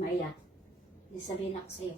Maya, may sabihin ako sa'yo.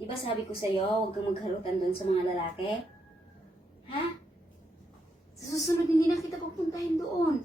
Di ba sabi ko sa'yo, huwag kang magharutan doon sa mga lalaki? Ha? Sa susunod, hindi na kita pupuntahin doon.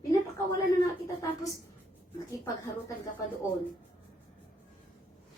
Pinapakawalan na nga kita tapos makipagharutan ka pa doon.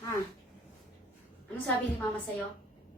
Ha? Ano sabi ni mama sa'yo?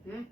Hmm?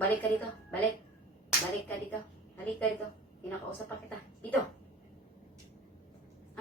Balik ka dito. Balik. Balik ka dito. Balik ka dito. Pinakausap pa kita. Dito.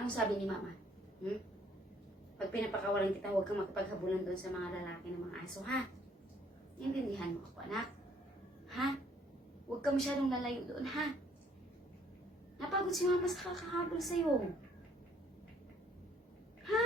Ano sabi ni mama? Hmm? Pag pinapakawalan kita, huwag kang makipaghabulan doon sa mga lalaki ng mga aso, ha? Intindihan mo ako, anak. Ha? Huwag ka masyadong lalayo doon, ha? Napagod si mama sa kakahabol sa'yo. Ha?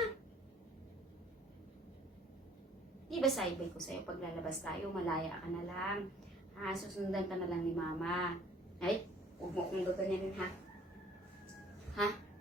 Di ba saibay ko sa'yo, pag lalabas tayo, malaya ka na lang. Ha? Susundan ka na lang ni mama. Ay, huwag mo akong gaganyanin, ha? Ha?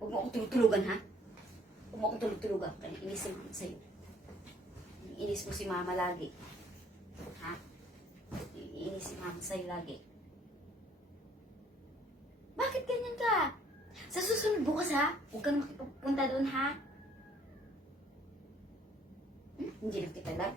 Huwag mo akong tulog-tulugan, ha? Huwag mo akong tulog-tulugan. Kaya inis si mama sa'yo. Inis mo si mama lagi. Ha? Iinis si mama sa'yo lagi. Bakit ganyan ka? Sa susunod bukas, ha? Huwag ka na makipupunta doon, ha? Hmm? Hindi na kita lang.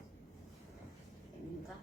Ganyan ka.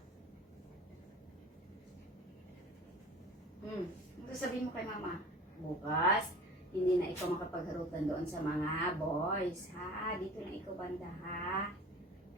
Hmm. Ano sabihin mo kay mama? Bukas, hindi na ikaw makapagharutan doon sa mga boys, ha? Dito na ikaw banda, ha?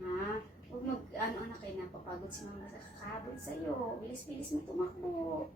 Ha? Huwag mag, ano, anak, kayo napapagod si mama sa kakabot sa'yo. Bilis-bilis mo tumakbo.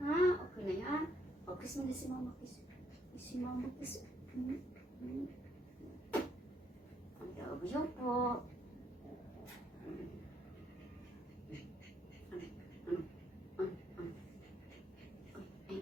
Ha? Okay na yan. O, kiss mo na si mama, kiss. Si mama, kiss. Hmm? Hmm? Ang love you po. Hmm. Ano? Ano? Ano? Ano? Ay.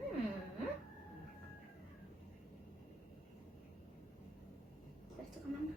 Hmm. Dito ka, mama.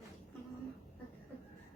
Dito ka, mama. Hug,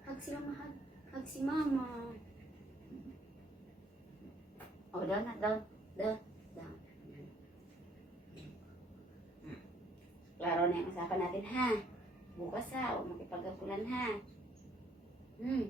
hug. Hug si mama, hug. Hug si mama. Oh, down na, down. Down. Down. Klaro na yung usapan natin, ha? Bukas, ha? Huwag makipaghabulan, ha? Hmm.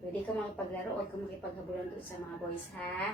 Pwede ka makipaglaro, huwag ka makipaghabulan doon sa mga boys, ha?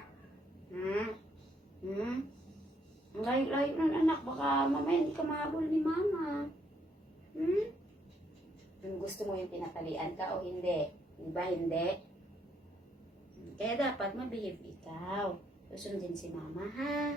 Hmm? Hmm? Layo-layo ng anak, baka mamaya hindi ka mahabol ni mama. Hmm? Kung gusto mo yung tinatalian ka o hindi. Di ba hindi? Kaya dapat mabehave ikaw. Susundin si mama, ha?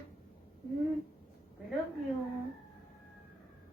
Hmm? I love you.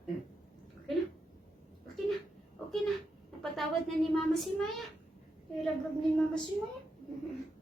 Hmm. Okay na. Okay na. Okay na. Napatawad na ni mama si Maya. Love ni mama si Maya.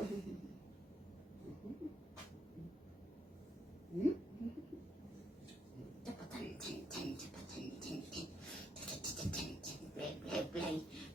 เ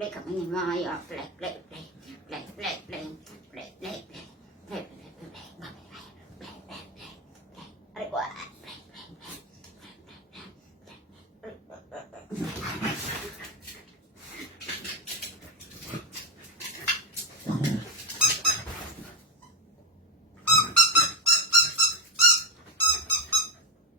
ล็กกับมันยังลอยออกเล็กเล็กเล็กเล็กเล็ก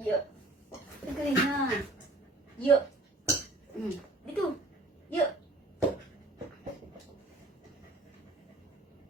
Yo. Tagay na. Yo. Hmm. Dito. Yo.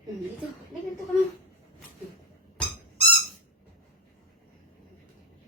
Hmm, dito. Dito, dito ka na.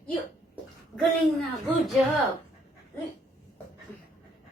Yo. Galing na. Good job.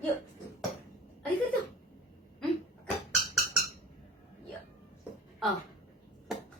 Yo. Ay, dito. Ka. Yo. Oh.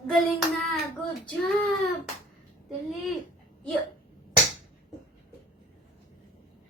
Galing na. Good job. Dali. Yo.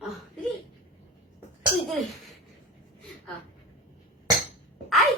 Oh, dali. Uy, dali. Ah. Ay!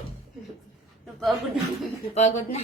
Napagod na. Napagod na.